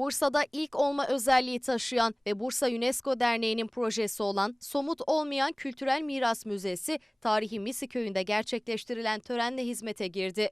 Bursa'da ilk olma özelliği taşıyan ve Bursa UNESCO Derneği'nin projesi olan Somut Olmayan Kültürel Miras Müzesi, tarihi Misi Köyü'nde gerçekleştirilen törenle hizmete girdi.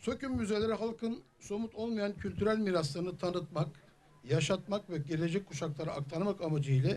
Söküm müzeleri halkın somut olmayan kültürel miraslarını tanıtmak, yaşatmak ve gelecek kuşaklara aktarmak amacıyla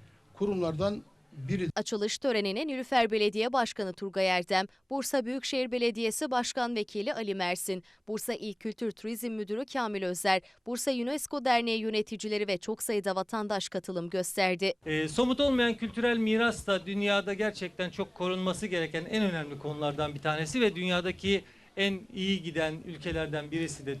kurumlardan biri. Açılış törenine Nilüfer Belediye Başkanı Turgay Erdem, Bursa Büyükşehir Belediyesi Başkan Vekili Ali Mersin, Bursa İl Kültür Turizm Müdürü Kamil Özer, Bursa UNESCO Derneği yöneticileri ve çok sayıda vatandaş katılım gösterdi. Ee, somut olmayan kültürel miras da dünyada gerçekten çok korunması gereken en önemli konulardan bir tanesi ve dünyadaki en iyi giden ülkelerden birisi de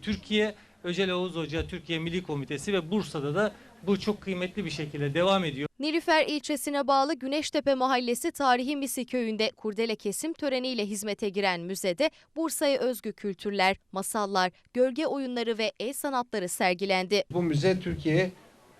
Türkiye. Öcel Oğuz Hoca Türkiye Milli Komitesi ve Bursa'da da bu çok kıymetli bir şekilde devam ediyor. Nilüfer ilçesine bağlı Güneştepe Mahallesi Tarihi Misi Köyü'nde kurdele kesim töreniyle hizmete giren müzede Bursa'ya özgü kültürler, masallar, gölge oyunları ve el sanatları sergilendi. Bu müze Türkiye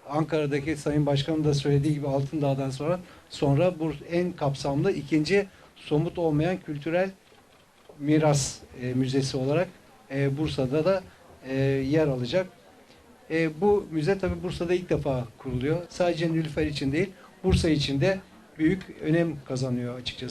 Ankara'daki Sayın Başkanım da söylediği gibi Altındağ'dan sonra sonra bu en kapsamlı ikinci somut olmayan kültürel miras e, müzesi olarak e, Bursa'da da e, yer alacak. E, bu müze tabi Bursa'da ilk defa kuruluyor. Sadece Nilüfer için değil, Bursa için de büyük önem kazanıyor açıkçası.